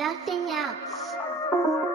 nothing else.